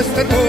nuestra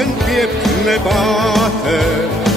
ce-n piept ne bate.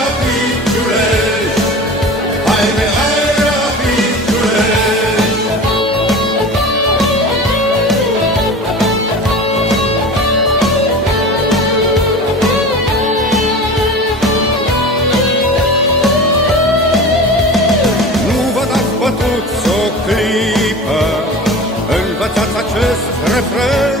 acest refren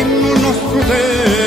Imnul nostru de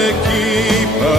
echipă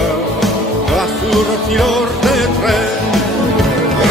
Glasul roților de tren.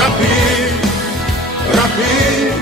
Rapid, rapid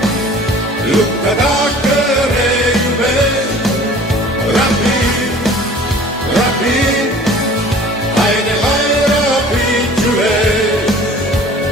Luptă dacă reiubești Rapid, rapid Haide, hai rapid, Giulești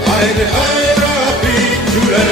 Haide, hai rapid, Giulești